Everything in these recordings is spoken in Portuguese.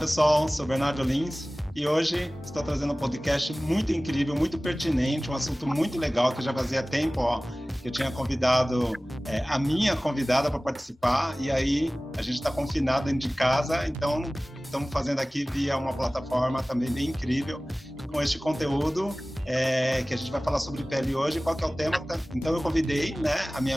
pessoal. Sou Bernardo Lins e hoje estou trazendo um podcast muito incrível, muito pertinente, um assunto muito legal que já fazia tempo, ó, que eu tinha convidado é, a minha convidada para participar e aí a gente está confinado dentro de casa, então estamos fazendo aqui via uma plataforma também bem incrível com este conteúdo é, que a gente vai falar sobre pele hoje. Qual que é o tema? Então eu convidei, né, a minha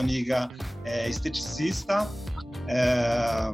amiga é, esteticista é,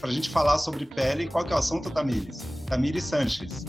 para a gente falar sobre pele. Qual que é o assunto, Tamires? Tamires Sanches.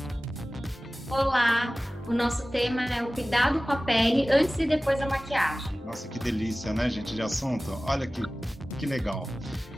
Olá, o nosso tema é o cuidado com a pele antes e depois da maquiagem. Nossa, que delícia, né, gente, de assunto? Olha que, que legal.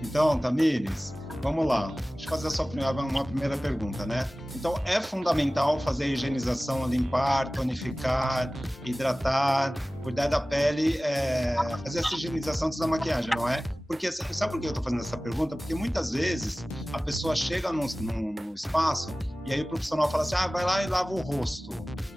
Então, Tamires, Vamos lá, deixa eu fazer primeira, uma primeira pergunta, né? Então, é fundamental fazer a higienização, limpar, tonificar, hidratar, cuidar da pele, é, fazer essa higienização antes da maquiagem, não é? Porque, sabe por que eu estou fazendo essa pergunta? Porque muitas vezes a pessoa chega num, num espaço e aí o profissional fala assim, ah, vai lá e lava o rosto.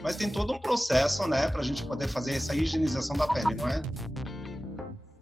Mas tem todo um processo, né, para a gente poder fazer essa higienização da pele, não é?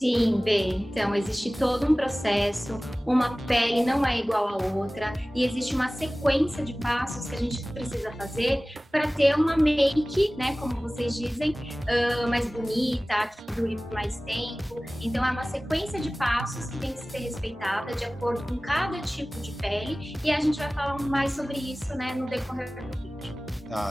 Sim, B. Então, existe todo um processo, uma pele não é igual à outra, e existe uma sequência de passos que a gente precisa fazer para ter uma make, né, como vocês dizem, uh, mais bonita, que dure mais tempo. Então, é uma sequência de passos que tem que ser respeitada de acordo com cada tipo de pele, e a gente vai falar mais sobre isso, né, no decorrer do vídeo. Ah,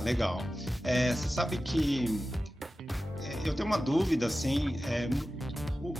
legal. É, você sabe que é, eu tenho uma dúvida, assim, é,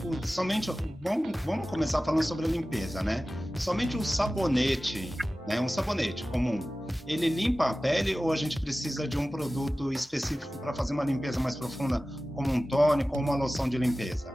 o, somente vamos, vamos começar falando sobre a limpeza, né? Somente o sabonete, né? Um sabonete comum, ele limpa a pele ou a gente precisa de um produto específico para fazer uma limpeza mais profunda, como um tônico ou uma loção de limpeza?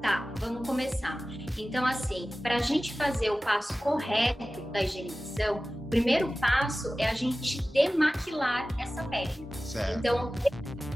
Tá, vamos começar. Então, assim, para a gente fazer o passo correto da higienização, o primeiro passo é a gente demaquilar essa pele. Certo. Então,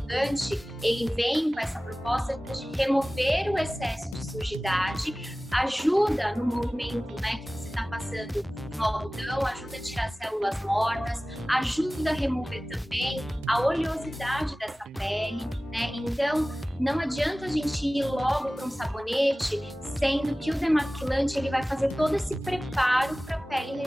estudante, ele vem com essa proposta de remover o excesso de sujidade, ajuda no movimento né, que você está passando no algodão, ajuda a tirar células mortas, ajuda a remover também a oleosidade dessa pele, né? Então, não adianta a gente ir logo para um sabonete, sendo que o demaquilante ele vai fazer todo esse preparo para a pele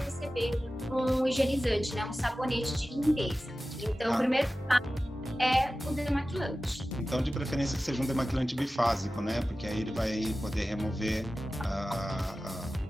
receber um higienizante, né? Um sabonete de limpeza. Então, ah. o primeiro passo é o demaquilante. Então, de preferência que seja um demaquilante bifásico, né? Porque aí ele vai poder remover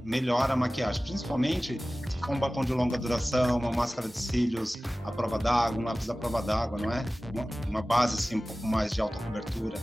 melhor a maquiagem, principalmente se for um batom de longa duração, uma máscara de cílios à prova d'água, um lápis à prova d'água, não é? Uma, uma, base assim um pouco mais de alta cobertura.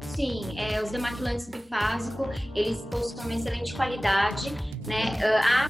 Sim, é, os demaquilantes bifásicos, eles possuem uma excelente qualidade, né? A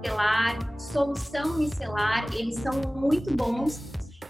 micelar, solução micelar, eles são muito bons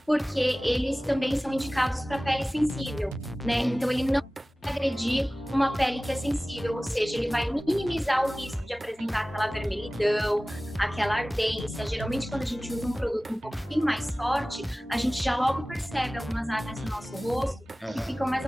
porque eles também são indicados para pele sensível, né? Então ele não vai agredir uma pele que é sensível, ou seja, ele vai minimizar o risco de apresentar aquela vermelhidão, aquela ardência. Geralmente, quando a gente usa um produto um pouquinho mais forte, a gente já logo percebe algumas áreas no nosso rosto que ficam mais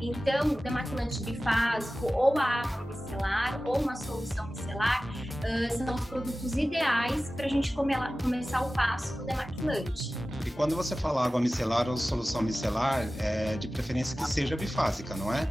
Então, demaquilante bifásico ou a água micelar ou uma solução micelar uh, são os produtos ideais para a gente come começar o passo do demaquilante. E quando você fala água micelar ou solução micelar, é de preferência que seja bifásica, não é?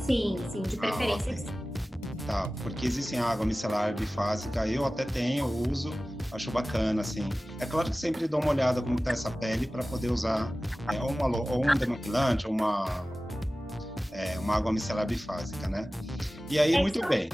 Sim, sim, de preferência ah, okay. Tá, porque existem água micelar bifásica, eu até tenho, eu uso, acho bacana, assim. É claro que sempre dou uma olhada como está essa pele para poder usar é, ou, uma, ou um demaquilante, ou uma, é, uma água micelar bifásica, né? E aí, é muito bem.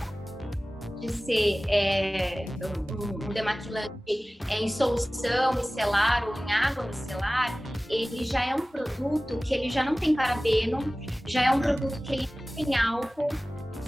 De ser é, um, um, demaquilante em solução micelar ou em água micelar, ele já é um produto que ele já não tem parabeno, já é um é. produto que ele tem álcool,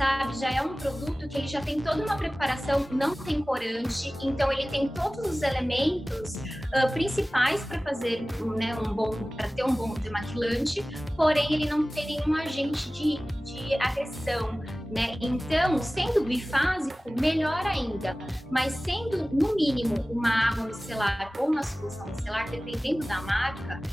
sabe? Já é um produto que ele já tem toda uma preparação, não tem corante, então ele tem todos os elementos uh, principais para fazer né, um bom, para ter um bom demaquilante, porém ele não tem nenhum agente de, de agressão, né? Então, sendo bifásico, melhor ainda, mas sendo no mínimo uma água micelar ou uma solução micelar, dependendo da marca,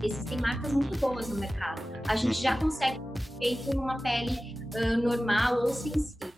existem marcas muito boas no mercado. A gente já consegue feito numa pele uh, normal ou sensível.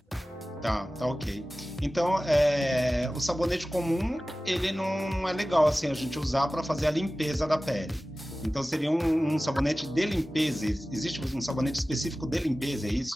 Tá, tá ok. Então, é, o sabonete comum, ele não é legal assim a gente usar para fazer a limpeza da pele. Então, seria um, um, sabonete de limpeza. Existe um sabonete específico de limpeza, é isso?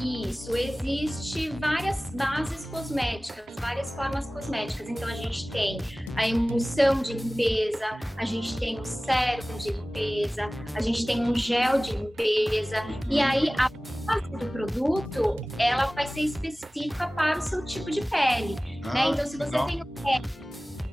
Isso, existe várias bases cosméticas, várias formas cosméticas. Então a gente tem a emulsão de limpeza, a gente tem o sérum de limpeza, a gente tem um gel de limpeza. E aí a base do produto, ela vai ser específica para o seu tipo de pele. Né? Ah, né? Então se você tem pele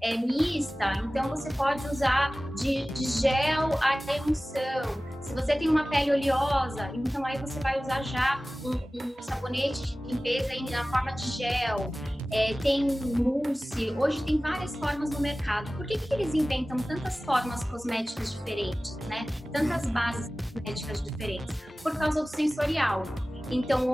é, mista, então você pode usar de, de gel a emulsão. Se você tem uma pele oleosa, então aí você vai usar já um, um sabonete de limpeza na forma de gel. É, tem mousse, hoje tem várias formas no mercado. Por que, que eles inventam tantas formas cosméticas diferentes, né? Tantas bases cosméticas diferentes? Por causa do sensorial. Então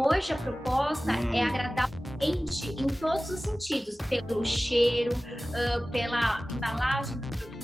hoje a proposta hum. é agradar o cliente em todos os sentidos, pelo cheiro, uh, pela embalagem do produto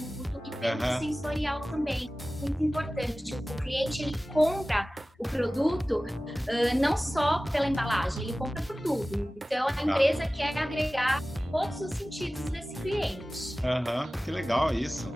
uhum. sensorial também. Muito importante. O cliente ele compra o produto uh, não só pela embalagem, ele compra por tudo. Então a tá. empresa quer agregar todos os sentidos desse cliente. Uhum. Que legal isso.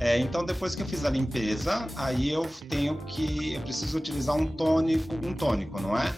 É, então, depois que eu fiz a limpeza, aí eu tenho que, eu preciso utilizar um tônico, um tônico, não é?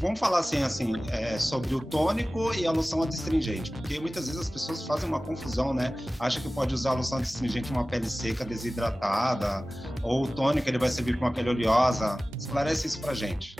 Vamos falar assim, assim, é, sobre o tônico e a loção adstringente, porque muitas vezes as pessoas fazem uma confusão, né? Acha que pode usar a loção adstringente em uma pele seca, desidratada, ou o tônico ele vai servir para uma pele oleosa. Esclarece isso pra gente.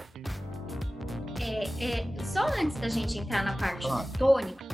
É, é, só antes da gente entrar na parte claro. do tônico,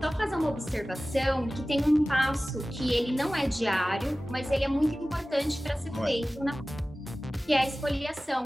só fazer uma observação que tem um passo que ele não é diário, mas ele é muito importante para ser feito, na... que é a esfoliação.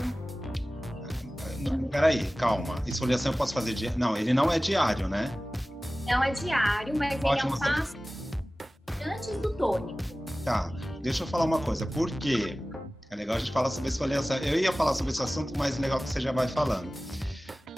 Peraí, calma. Esfoliação eu posso fazer diário? Não, ele não é diário, né? Não é diário, mas Pode ele é um mostrar. passo antes do tônico. Tá, deixa eu falar uma coisa. Por quê? É legal a gente falar sobre esfoliação. Eu ia falar sobre esse assunto, mas é legal que você já vai falando.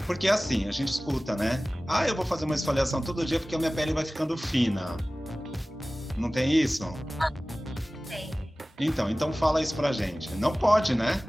Porque assim, a gente escuta, né? Ah, eu vou fazer uma esfoliação todo dia porque a minha pele vai ficando fina. Não tem isso? Tem. Então, então fala isso pra gente. Não pode, né?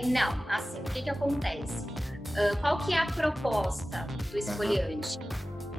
É, não, assim, o que que acontece? Uh, qual que é a proposta do esfoliante?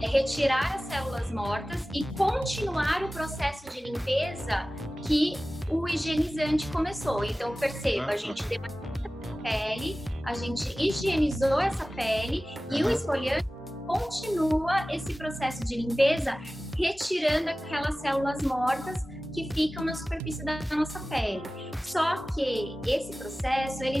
É retirar as células mortas e continuar o processo de limpeza que o higienizante começou. Então, perceba, a gente deu a pele, a gente higienizou essa pele e o esfoliante continua esse processo de limpeza, retirando aquelas células mortas que ficam na superfície da nossa pele. Só que esse processo ele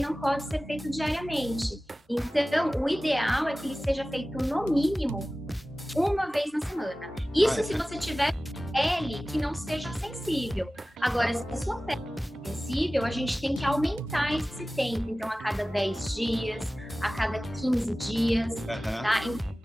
não pode ser feito diariamente. Então, o ideal é que ele seja feito no mínimo uma vez na semana. Isso se você tiver pele que não seja sensível. Agora, se a sua pele é sensível, a gente tem que aumentar esse tempo. Então, a cada 10 dias, a cada 15 dias, uhum. tá? Então,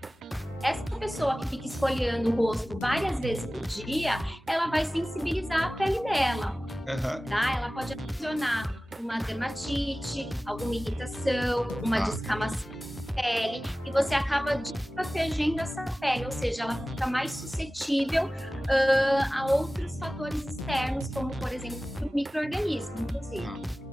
essa pessoa que fica esfoliando o rosto várias vezes por dia, ela vai sensibilizar a pele dela. Uhum. Tá? Ela pode adicionar uma dermatite, alguma irritação, uma ah. descamação pele e você acaba protegendo essa pele, ou seja, ela fica mais suscetível uh, a outros fatores externos, como por exemplo o microorganismo, inclusive. Ah.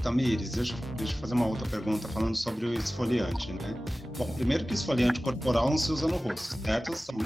Tamires, deixa, deixa eu fazer uma outra pergunta falando sobre o esfoliante, né? Bom, primeiro que esfoliante corporal não se usa no rosto, certo? São...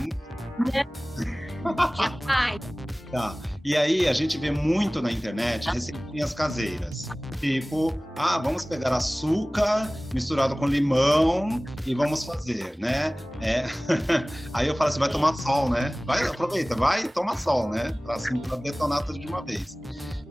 Tá. E aí a gente vê muito na internet receitinhas caseiras. Tipo, ah, vamos pegar açúcar misturado com limão e vamos fazer, né? É... aí eu falo assim, vai tomar sol, né? Vai, aproveita, vai toma sol, né? Pra, assim, pra detonar tudo de uma vez.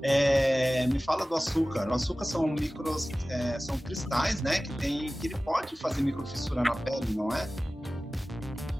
É... me fala do açúcar. O açúcar são micros, é, são cristais, né? Que tem, que ele pode fazer microfissura na pele, não é?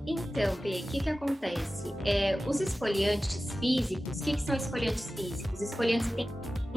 Então, P, o que, que acontece? É, os esfoliantes físicos, o que, que são esfoliantes físicos? Esfoliantes têm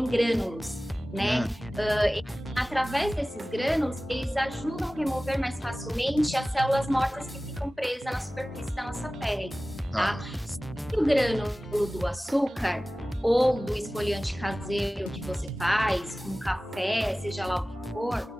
grânulos, né? Uh, através desses grânulos, eles ajudam a remover mais facilmente as células mortas que ficam presas na superfície da nossa pele, tá? Ah. Se o grânulo do açúcar ou do esfoliante caseiro que você faz, com café, seja lá o que for,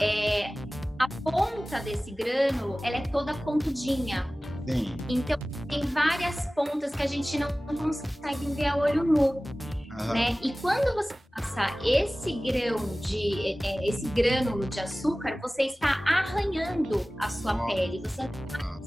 é. é a ponta desse grânulo, ela é toda pontudinha. Sim. Então, tem várias pontas que a gente não consegue ver a olho nu. Né? E quando você passa esse grão de é, esse grânulo de açúcar, você está arranhando a sua Nossa. pele, você está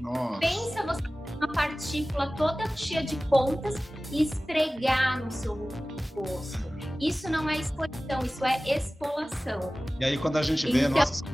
esfolhando. Pensa você uma partícula toda cheia de pontas e esfregar no seu rosto. Isso não é exposição, isso é expolação. E aí quando a gente vê, então, nossa,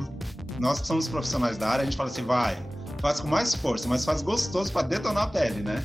nós que somos profissionais da área, a gente fala assim, vai, faz com mais força, mas faz gostoso para detonar a pele, né?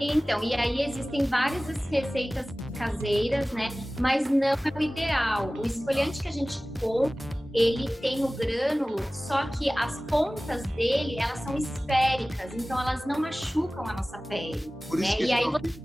Então, e aí existem várias receitas caseiras, né? Mas não é o ideal. O esfoliante que a gente compra, ele tem o grânulo, só que as pontas dele, elas são esféricas, então elas não machucam a nossa pele. Por né? E aí você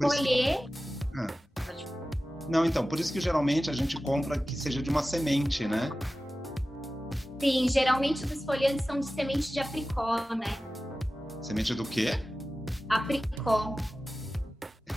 escolher... Ah. Não, então, por isso que geralmente a gente compra que seja de uma semente, né? Sim, geralmente os esfoliantes são de semente de apricó, né? Semente do quê? Apricó.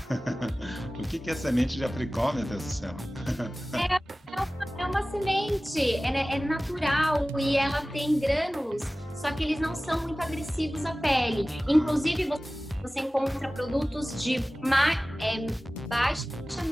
o que, é semente de apricó, meu Deus do céu? é, é, uma, é uma semente, é, é, natural e ela tem grânulos, só que eles não são muito agressivos à pele. Inclusive, você, você encontra produtos de ma, é, baixa,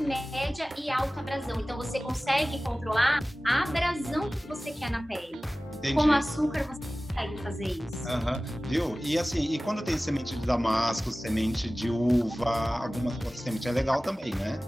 média e alta abrasão. Então, você consegue controlar a abrasão que você quer na pele. Entendi. Com açúcar, você consegue fazer isso. Uhum. Viu? E assim, e quando tem semente de damasco, semente de uva, algumas outras sementes, é legal também, né?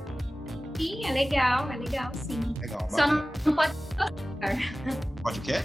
Sim, é legal, é legal, sim. Legal, Só não, não pode ser de açúcar. Pode o quê?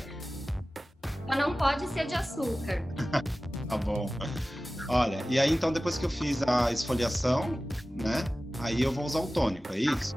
Só não pode ser de açúcar. tá bom. Olha, e aí então depois que eu fiz a esfoliação, né? Aí eu vou usar o tônico, é isso?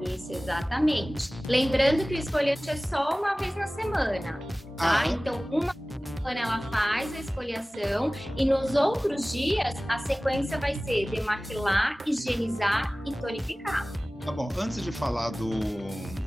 Isso, exatamente. Lembrando que o esfoliante é só uma vez na semana, tá? Ah. Então, uma semana ela faz a esfoliação e nos outros dias a sequência vai ser demaquilar, higienizar e tonificar. Tá bom. Antes de falar do,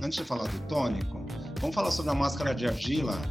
antes de falar do tônico, vamos falar sobre a máscara de argila.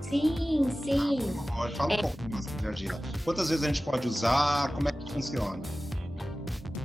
Sim, sim. Ah, fala um é... pouco da máscara de argila. Quantas vezes a gente pode usar? Como é que funciona?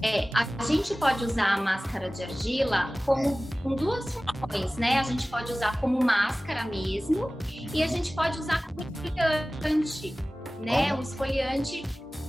É, a gente pode usar a máscara de argila como, com duas funções, né? A gente pode usar como máscara mesmo e a gente pode usar como esfoliante, né? O esfoliante,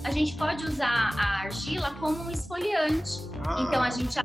a gente pode usar a argila como um esfoliante. Ah. Então a gente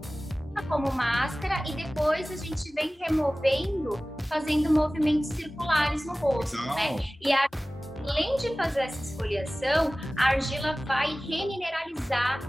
como máscara e depois a gente vem removendo, fazendo movimentos circulares no rosto, Não. né? E a, além de fazer essa esfoliação, a argila vai remineralizar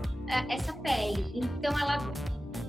essa pele. Então ela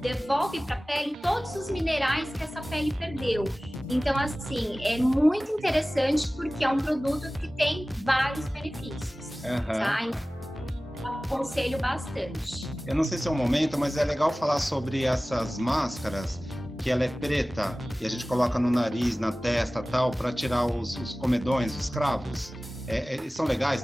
devolve para a pele todos os minerais que essa pele perdeu. Então, assim, é muito interessante porque é um produto que tem vários benefícios. Uhum. Tá? Então, aconselho bastante. Eu não sei se é o um momento, mas é legal falar sobre essas máscaras que ela é preta e a gente coloca no nariz, na testa tal, para tirar os, os, comedões, os cravos. É, é, são legais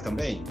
também?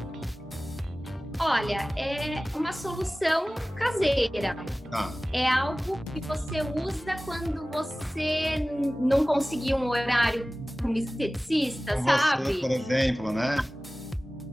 Olha, é uma solução caseira. Ah. É algo que você usa quando você não conseguiu um horário como esteticista, com sabe? Você, por exemplo, né?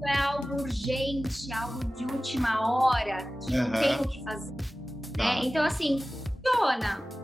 É algo urgente, algo de última hora, que uhum. não tem o que fazer. Tá. Né? Então, assim, funciona na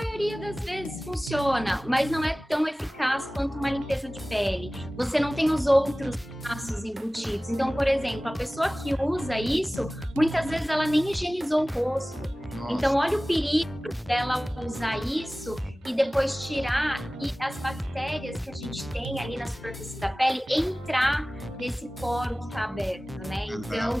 maioria das vezes funciona, mas não é tão eficaz quanto uma limpeza de pele. Você não tem os outros passos embutidos. Então, por exemplo, a pessoa que usa isso, muitas vezes ela nem higienizou o rosto. Nossa. Então, olha o perigo dela usar isso e depois tirar e as bactérias que a gente tem ali na superfície da pele entrar nesse poro que está aberto, né? Então,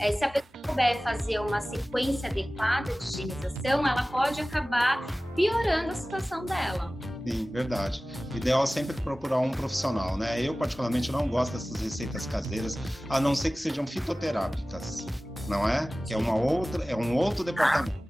é, se a pessoa souber fazer uma sequência adequada de higienização, ela pode acabar piorando a situação dela. Sim, verdade. O ideal é sempre procurar um profissional, né? Eu, particularmente, não gosto dessas receitas caseiras, a não ser que sejam fitoterápicas, não é? Que é uma outra, é um outro departamento.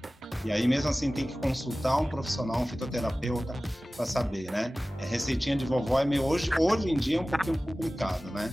E aí, mesmo assim, tem que consultar um profissional, um fitoterapeuta, para saber, né? É, receitinha de vovó é meio hoje, hoje em dia é um pouquinho complicado, né?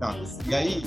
Tá. É e aí,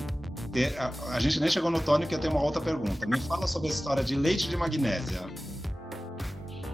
a, gente nem chegou no tônico, eu tenho uma outra pergunta. Me fala sobre a história de leite de magnésia.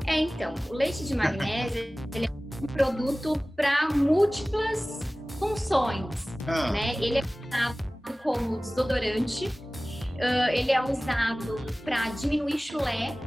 É, então, o leite de magnésia ele é um produto para múltiplas funções, ah. né? Ele é usado como desodorante, uh, ele é usado para diminuir chulé,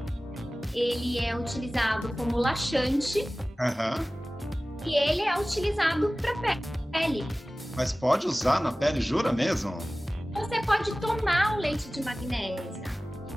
ele é utilizado como laxante uhum. e ele é utilizado para pele. Mas pode usar na pele, jura mesmo? Você pode tomar o leite de magnésia.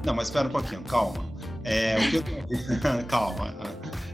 Não, mas espera um pouquinho, calma. É, o que eu tenho... calma.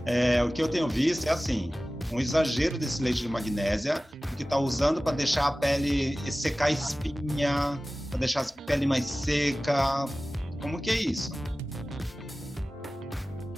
É, o que eu tenho visto é assim, um exagero desse leite de magnésia, que está usando para deixar a pele secar a espinha, para deixar a pele mais seca. Como que é isso?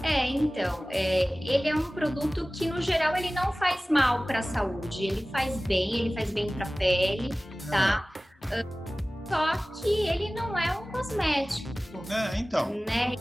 É, então, é, ele é um produto que no geral ele não faz mal para a saúde, ele faz bem, ele faz bem para a pele, tá? Ah. Só que ele não é um cosmético. É, então. Né?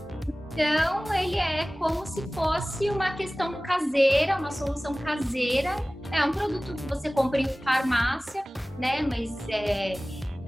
Então, ele é como se fosse uma questão caseira, uma solução caseira. É um produto que você compra em farmácia, né? Mas é,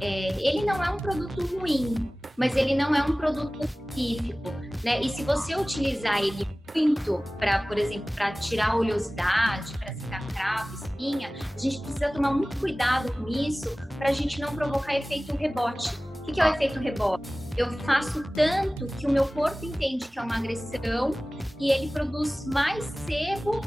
é, ele não é um produto ruim, mas ele não é um produto específico, né? E se você utilizar ele muito para, por exemplo, para tirar oleosidade, para secar cravo, espinha, a gente precisa tomar muito cuidado com isso para a gente não provocar efeito rebote. O que, que é o efeito rebote? Eu faço tanto que o meu corpo entende que é uma agressão e ele produz mais sebo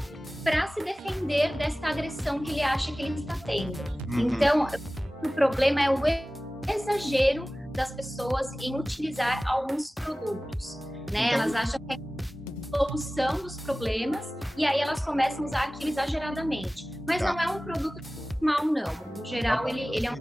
para se defender dessa agressão que ele acha que ele está tendo. Uhum. Então, o problema é o exagero das pessoas em utilizar alguns produtos, né? Então... Elas acham que é solução dos problemas e aí elas começam a usar aquilo exageradamente. Mas tá. não é um produto mal, não. No geral, tá ele, ele é um...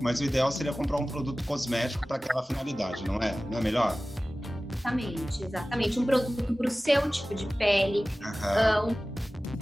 Mas o ideal seria comprar um produto cosmético para aquela finalidade, não é? Não é melhor? Exatamente, exatamente. Um produto para o seu tipo de pele, uhum. uh, um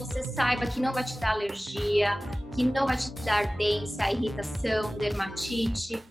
você saiba que não vai te dar alergia, que não vai te dar ardência, irritação, dermatite,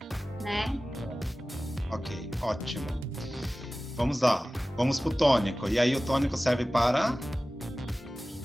né? Ok, ótimo. Vamos lá, vamos pro tônico. E aí o tônico serve para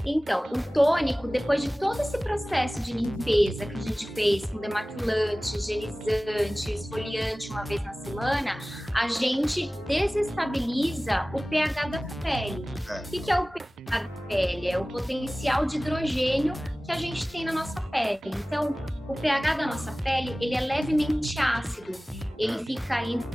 então, o tônico, depois de todo esse processo de limpeza que a gente fez com demaquilante, higienizante, esfoliante uma vez na semana, a gente desestabiliza o pH da pele. É. O que é o pH da pele? É o potencial de hidrogênio que a gente tem na nossa pele. Então, o pH da nossa pele, ele é levemente ácido. Ele é. fica entre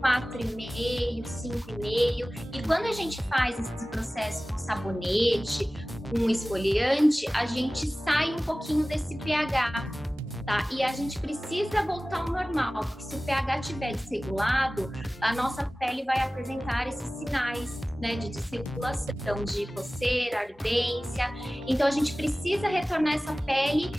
4,5, 5,5. E quando a gente faz esse processo com sabonete, com esfoliante, a gente sai um pouquinho desse pH tá? E a gente precisa voltar ao normal, porque se o pH estiver desregulado, a nossa pele vai apresentar esses sinais, né, de desregulação, de coceira, ardência. Então a gente precisa retornar essa pele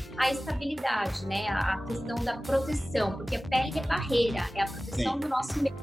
à estabilidade, né, a questão da proteção, porque a pele é barreira, é a proteção Sim. do nosso meio,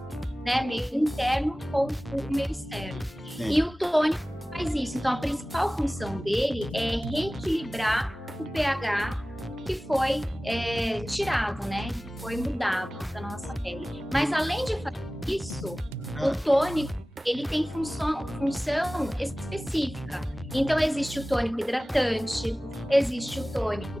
né, meio interno com o meio externo. Sim. E o tônico faz isso. Então a principal função dele é reequilibrar o pH que foi é, tirado, né? Foi mudado da nossa pele. Mas além de fazer isso, ah. o tônico ele tem função, função específica. Então existe o tônico hidratante, existe o tônico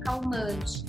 calmante,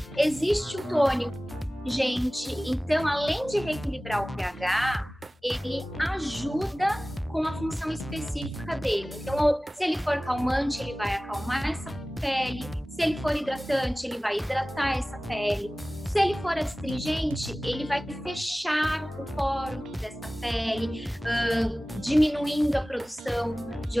existe o tônico gente. Então, além de reequilibrar o pH, ele ajuda com a função específica dele. Então, se ele for calmante, ele vai acalmar essa pele. Se ele for hidratante, ele vai hidratar essa pele. Se ele for astringente, ele vai fechar o poro dessa pele, uh, diminuindo a produção de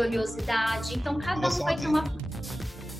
oleosidade. Então, cada um vai ter uma.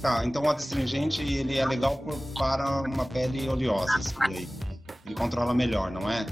Tá, então o astringente ele é legal para uma pele oleosa, ele controla melhor, não é?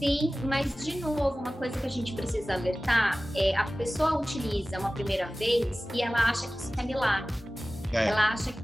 Sim, mas de novo, uma coisa que a gente precisa alertar é a pessoa utiliza uma primeira vez e ela acha que isso é milagre. É. Ela acha que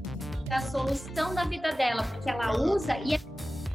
é a solução da vida dela, porque ela usa e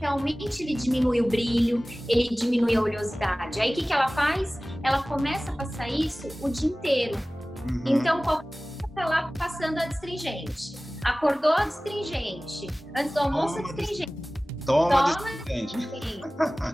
realmente ele diminui o brilho, ele diminui a oleosidade. Aí o que, que ela faz? Ela começa a passar isso o dia inteiro. Uhum. Então, qualquer tá lá passando a astringente. Acordou a astringente. Antes do almoço, a astringente Toma, Toma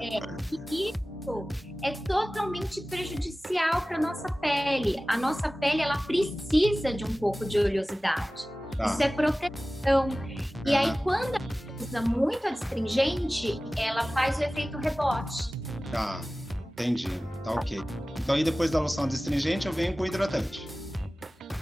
é, e isso é totalmente prejudicial para nossa pele. A nossa pele ela precisa de um pouco de oleosidade. Tá. Isso é proteção. E aí, quando ela usa muito adstringente, ela faz o efeito rebote. Tá, entendi. Tá ok. Então, aí depois da loção adstringente, eu venho com o hidratante.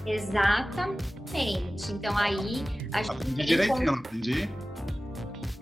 Exatamente. Então, aí... A gente aprendi direitinho, não aprendi?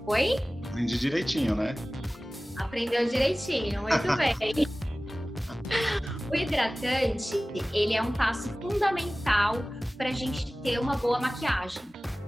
Oi? Aprendi direitinho, né? Aprendeu direitinho, muito bem. o hidratante, ele é um passo fundamental para a gente ter uma boa maquiagem,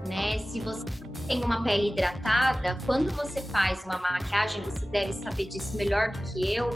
né? Se você tem uma pele hidratada, quando você faz uma maquiagem, você deve saber disso melhor do que eu,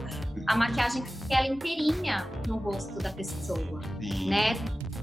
a maquiagem fica ela inteirinha no rosto da pessoa, Sim. né?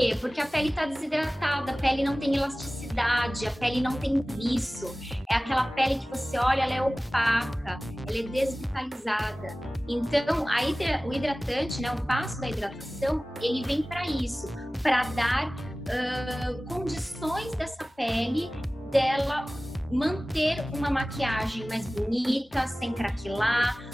Quê? Porque a pele está desidratada, a pele não tem elasticidade, a pele não tem viço. É aquela pele que você olha, ela é opaca, ela é desvitalizada. Então, hidra, o hidratante, né, o passo da hidratação, ele vem para isso, para dar uh, condições dessa pele dela manter uma maquiagem mais bonita, sem craquelar,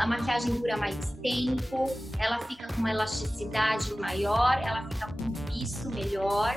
a maquiagem dura mais tempo, ela fica com uma elasticidade maior, ela fica com um viço melhor.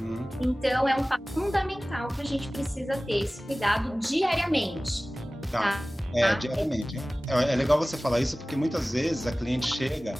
Uhum. Então, é um passo fundamental que a gente precisa ter esse cuidado diariamente. Tá. tá? É, diariamente. É, é legal você falar isso porque muitas vezes a cliente chega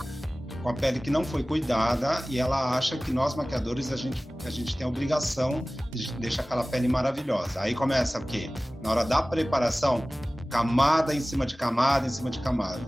com a pele que não foi cuidada e ela acha que nós maquiadores a gente, a gente tem a obrigação de deixar aquela pele maravilhosa. Aí começa o quê? Na hora da preparação, camada em cima de camada em cima de camada.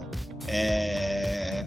É...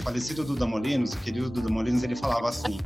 O falecido Duda Molinos, o querido Duda Molinos, ele falava assim,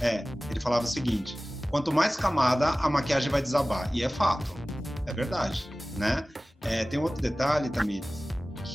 é, ele falava o seguinte, quanto mais camada, a maquiagem vai desabar. E é fato, é verdade, né? É, tem outro detalhe, Tamires,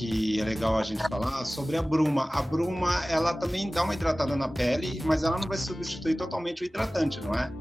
que é legal a gente falar sobre a bruma. A bruma, ela também dá uma hidratada na pele, mas ela não vai substituir totalmente o hidratante, não é?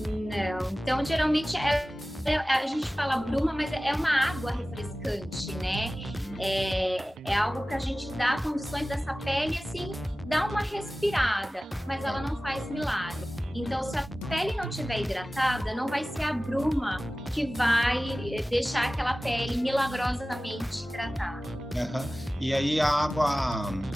Não. Então, geralmente, é, é, a gente fala bruma, mas é uma água refrescante, né? É, é algo que a gente dá condições dessa pele, assim, dá uma respirada, mas ela não faz milagre. Então, se a pele não estiver hidratada, não vai ser a bruma que vai eh, deixar aquela pele milagrosamente hidratada. Uhum. E aí a água,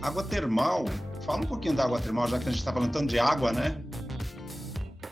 água termal, fala um pouquinho da água termal, já que a gente está falando tanto de água, né?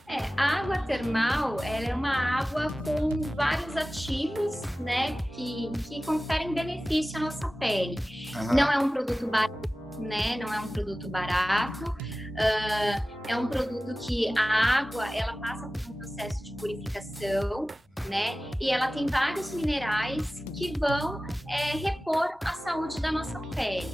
É, a água termal ela é uma água com vários ativos, né, que, que conferem benefício à nossa pele. Uhum. Não é um produto barato, né, não é um produto barato, Uh, é um produto que a água ela passa por um processo de purificação, né? E ela tem vários minerais que vão é, repor a saúde da nossa pele.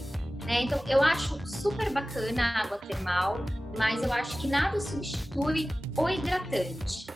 Né? Então, eu acho super bacana a água termal, mas eu acho que nada substitui o hidratante.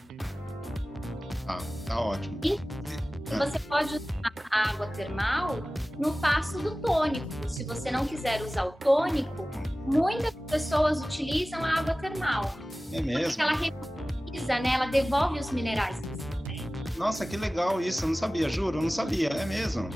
Ah, tá ótimo. E você pode usar a água termal no passo do tônico. Se você não quiser usar o tônico, muitas pessoas utilizam a água termal. É mesmo? Porque ela repisa, né? Ela devolve os minerais. Nossa, que legal isso. Eu não sabia, juro, eu não sabia. É mesmo?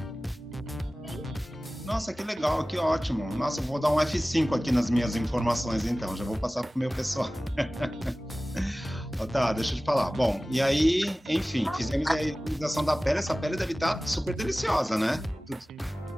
Nossa, que legal, que ótimo. Nossa, eu vou dar um F5 aqui nas minhas informações, então. Já vou passar para o meu pessoal. oh, tá, deixa eu te falar. Bom, e aí, enfim, fizemos a higienização da pele. Essa pele deve estar super deliciosa, né? Tudo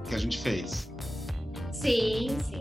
que a gente fez. Sim, sim.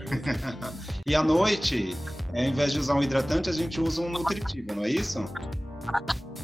e à noite, ao invés de usar um hidratante, a gente usa um nutritivo, não é isso?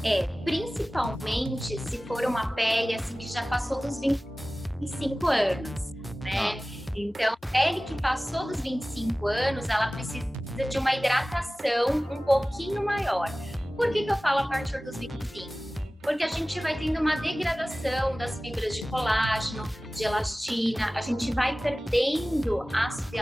É, principalmente se for uma pele assim que já passou dos 25 anos, né? Ah. Então, pele que passou dos 25 anos, ela precisa de uma hidratação um pouquinho maior. Por que, que eu falo a partir dos 25? porque a gente vai tendo uma degradação das fibras de colágeno, de elastina, a gente vai perdendo ácido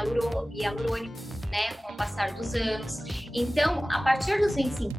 hialurônico, né, com o passar dos anos. Então, a partir dos 25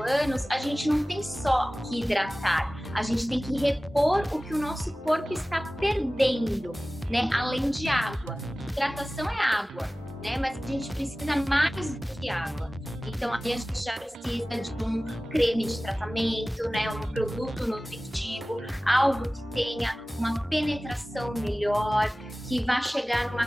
anos, a gente não tem só que hidratar, a gente tem que repor o que o nosso corpo está perdendo, né, além de água. Hidratação é água, né, mas a gente precisa mais do que água. Então, aí a gente já precisa de um creme de tratamento, né, um produto nutritivo, algo que tenha uma penetração melhor, que vá chegar numa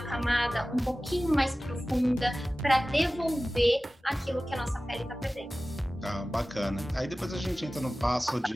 camada um pouquinho mais profunda para devolver aquilo que a nossa pele está perdendo. Tá, bacana. Aí depois a gente entra no passo de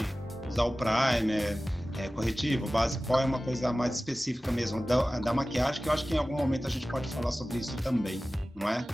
usar o primer, é, corretivo, base pó é uma coisa mais específica mesmo da, da maquiagem, que eu acho que em algum momento a gente pode falar sobre isso também, não é?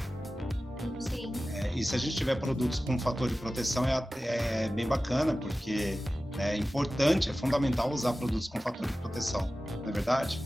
Sim. É, e se a gente tiver produtos com fator de proteção, é, é bem bacana, porque é importante, é fundamental usar produtos com fator de proteção, não é verdade?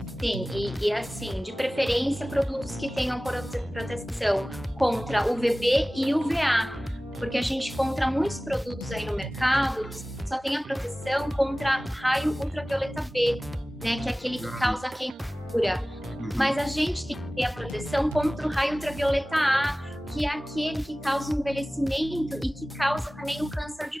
Sim, e, e, assim, de preferência produtos que tenham proteção contra UVB e UVA, porque a gente encontra muitos produtos aí no mercado que só tem a proteção contra raio ultravioleta B, né, que é aquele que causa queimadura. Uhum. Mas a gente tem que ter a proteção contra o raio ultravioleta A, que é aquele que causa envelhecimento e que causa também o câncer de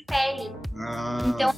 pele. Ah. Então,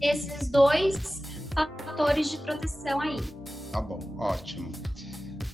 esses dois fatores de proteção aí. Tá bom, ótimo.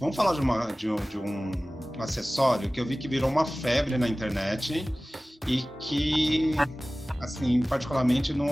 Vamos falar de, uma, de, um, de um acessório que eu vi que virou uma febre na internet e que, assim, particularmente não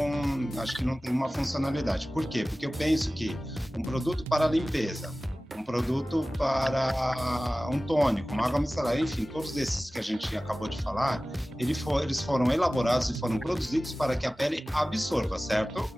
acho que não tem uma funcionalidade. Por quê? Porque eu penso que um produto para limpeza, um produto para um tônico, uma água micelar, enfim, todos esses que a gente acabou de falar, eles foram elaborados e foram produzidos para que a pele absorva, certo?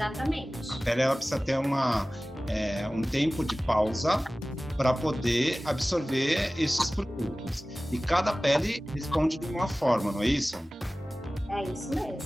Exatamente. A pele ela precisa ter uma, é, um tempo de pausa para poder absorver esses produtos. E cada pele responde de uma forma, não é isso? É isso mesmo.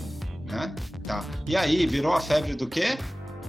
Né? Tá. E aí, virou a febre do quê?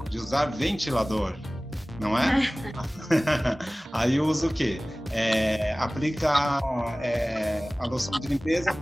De usar ventilador, não é? aí usa o quê? É, aplica é, a loção de limpeza,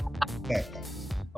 seca.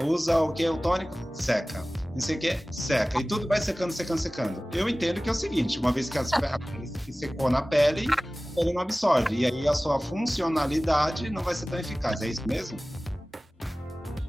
Usa o que? O tônico, seca não sei o que, seca. E tudo vai secando, secando, secando. Eu entendo que é o seguinte, uma vez que a pele secou na pele, ele não absorve. E aí a sua funcionalidade não vai ser tão eficaz. É isso mesmo?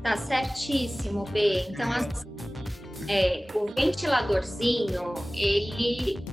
Tá certíssimo, B. Então, assim, é, o ventiladorzinho, ele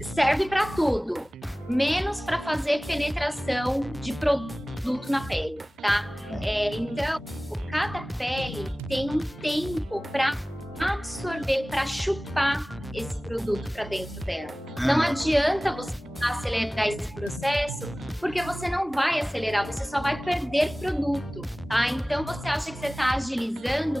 serve para tudo, menos para fazer penetração de produto na pele, tá? É, então, cada pele tem um tempo para absorver, para chupar esse produto para dentro dela. Não adianta você acelerar esse processo, porque você não vai acelerar, você só vai perder produto, tá? Então você acha que você está agilizando,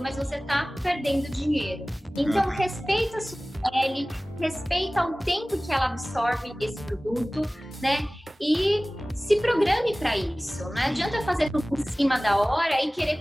mas você está perdendo dinheiro. Então respeita a sua pele, respeita o tempo que ela absorve esse produto, né? E se programe para isso. Não adianta fazer tudo em cima da hora e querer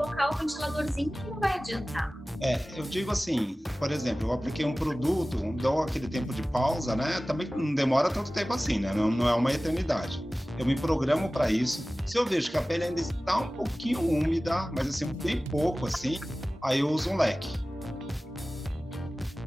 colocar o ventiladorzinho que não vai adiantar. É, eu digo assim, por exemplo, eu apliquei um produto, dou aquele tempo de pausa, né? Também não demora tanto tempo assim, né? Não, não é uma eternidade. Eu me programo para isso. Se eu vejo que a pele ainda está um pouquinho úmida, mas assim, bem pouco assim, aí eu uso um leque.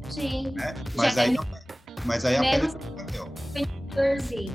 Sim. Né? Mas, aí, mas aí a pele bateu. Ventiladorzinho.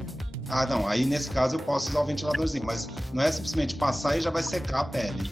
Ah, não. Aí nesse caso eu posso usar o ventiladorzinho, mas não é simplesmente passar e já vai secar a pele.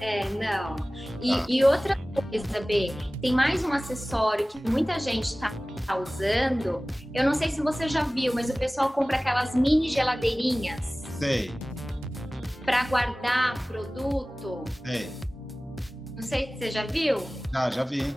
É, não. E, ah. e, outra coisa, B, tem mais um acessório que muita gente está tá usando. Eu não sei se você já viu, mas o pessoal compra aquelas mini geladeirinhas. Sei. Para guardar produto. Sei. Não sei se você já viu. Ah, já vi.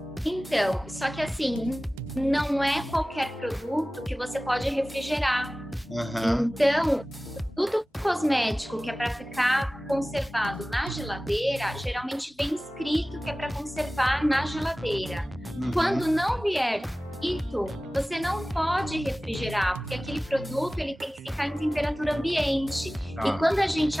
Então, só que assim, não é qualquer produto que você pode refrigerar. Uhum. Então, produto cosmético que é para ficar conservado na geladeira, geralmente vem escrito que é para conservar na geladeira. Uhum. Quando não vier escrito, você não pode refrigerar, porque aquele produto ele tem que ficar em temperatura ambiente. Ah. E quando a gente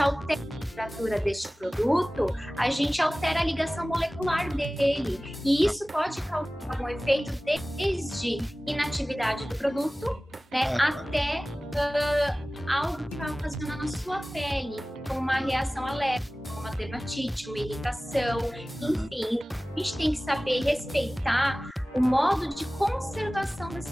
altera a temperatura deste produto, a gente altera a ligação molecular dele. E isso pode causar um efeito desde inatividade do produto né, ah. até uh, algo que vai ocasionar na sua pele, como uma reação alérgica, uma dermatite, uma irritação, enfim. A gente tem que saber respeitar o modo de conservação desse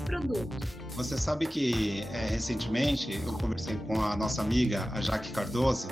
produto. Você sabe que é, recentemente eu conversei com a nossa amiga, a Jaque Cardoso,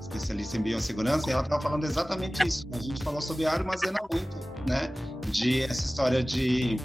especialista em biossegurança, e ela estava falando exatamente isso. A gente falou sobre armazenamento, né? De essa história de,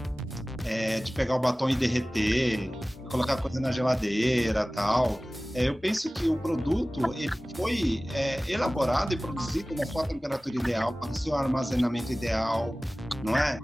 é, de pegar o batom e derreter, colocar coisa na geladeira tal. É, eu penso que o produto ele foi é, elaborado e produzido na sua temperatura ideal, para o seu armazenamento ideal, não é?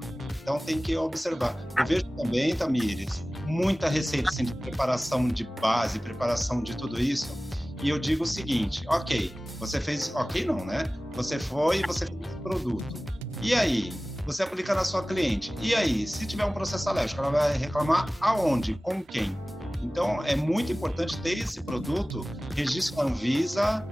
Então tem que observar. Eu vejo também, Tamires, muita receita assim, de preparação de base, preparação de tudo isso. E eu digo o seguinte: ok, você fez, ok, não, né? Você foi e você fez o produto. E aí? Você aplica na sua cliente. E aí? Se tiver um processo alérgico, ela vai reclamar aonde? Com quem? Então, é muito importante ter esse produto. Registro Anvisa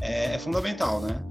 é, é fundamental, né?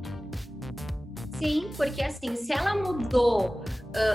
Sim, porque assim, se ela mudou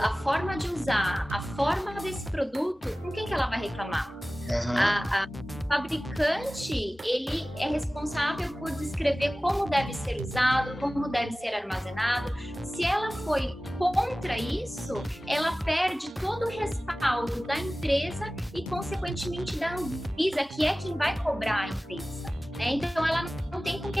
a forma de usar, a forma desse produto, com quem que ela vai reclamar? Uhum. A, a, fabricante, ele é responsável por descrever como deve ser usado, como deve ser armazenado. Se ela foi contra isso, ela perde todo o respaldo da empresa e, consequentemente, da Anvisa, que é quem vai cobrar a empresa. Né? Então ela não tem com que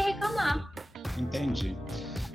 reclamar. Entendi.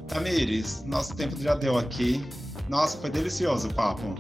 Tamires, nosso tempo já deu aqui. Nossa, foi delicioso o papo.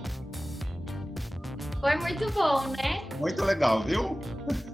Foi muito bom, né? Muito legal, viu?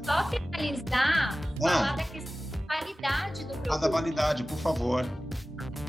Só finalizar, ah. falar da questão da validade do produto. Ah, da validade, por favor.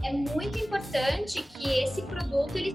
É muito importante que esse produto ele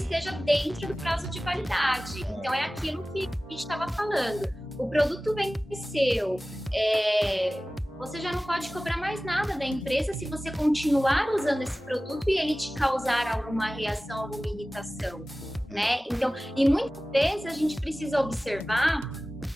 esteja dentro do prazo de validade. Então é aquilo que a gente estava falando. O produto venceu, é, você já não pode cobrar mais nada da empresa se você continuar usando esse produto e ele te causar alguma reação, alguma irritação, né? Então, e muitas vezes a gente precisa observar,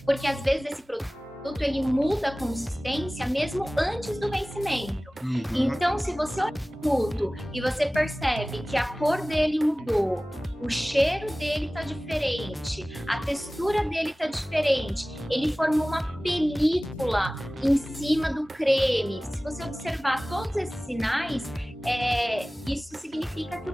porque às vezes esse produto ele muda a consistência mesmo antes do vencimento. Uhum. Então, se você olha o produto e você percebe que a cor dele mudou, o cheiro dele está diferente, a textura dele está diferente, ele formou uma película em cima do creme. Se você observar todos esses sinais, é, isso significa que o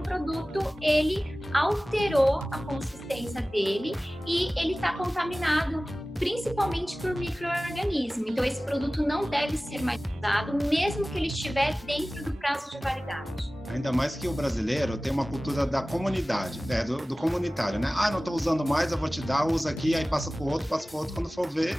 produto ele alterou a consistência dele e ele está contaminado principalmente por microorganismo. Então esse produto não deve ser mais usado, mesmo que ele estiver dentro do prazo de validade. Ainda mais que o brasileiro tem uma cultura da comunidade, né? do, do comunitário, né? Ah, não estou usando mais, eu vou te dar, usa aqui, aí passa para o outro, passa para o outro, quando for ver,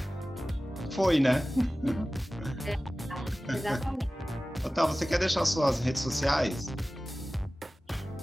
foi, né? É, exatamente. Otávio, você quer deixar suas redes sociais?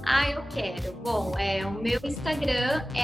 Ah, eu quero. Bom, é, o meu Instagram é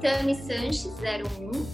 tamisanches01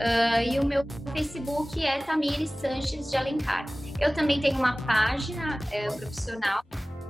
uh, ah, e o meu Facebook é Tamires Sanches de Alencar. Eu também tenho uma página é, profissional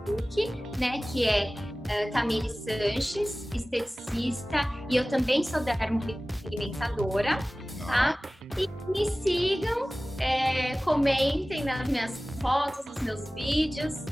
Facebook, né, que é uh, Tamires Sanches, esteticista, e eu também sou dermopigmentadora, tá? E me sigam, é, comentem nas minhas fotos, nos meus vídeos.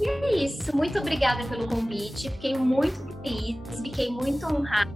E é isso. Muito obrigada pelo convite. Fiquei muito feliz, fiquei muito honrada.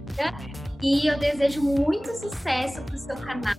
E eu desejo muito sucesso para o seu canal,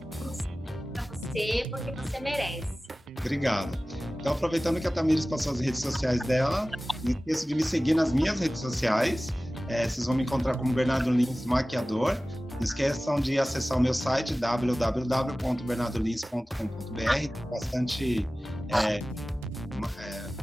para você, porque você merece. Obrigado. Então, aproveitando que a Tamires passou as redes sociais dela, não esqueça de me seguir nas minhas redes sociais. É, vocês vão me encontrar como Bernardo Lins Maquiador. Não esqueçam de acessar o meu site www.bernardolins.com.br. Bastante. É,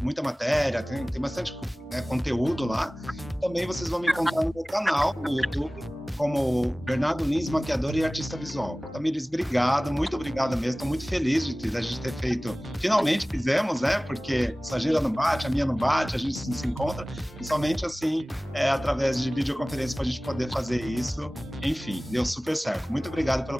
muita matéria, tem, tem bastante né, conteúdo lá. Também vocês vão me encontrar no meu canal no YouTube como Bernardo Lins, maquiador e artista visual. Tamires, obrigado, muito obrigado mesmo. Estou muito feliz de, ter, a gente ter feito. Finalmente fizemos, né? Porque essa agenda não bate, a minha não bate, a gente se, se encontra. E somente assim, é, através de videoconferência, para a gente poder fazer isso. Enfim, deu super certo. Muito obrigado pelo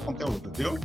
conteúdo, viu?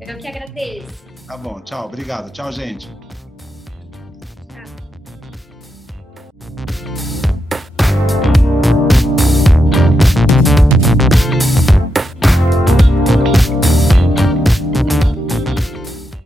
Eu que agradeço. Tá bom, tchau, obrigado. Tchau, gente.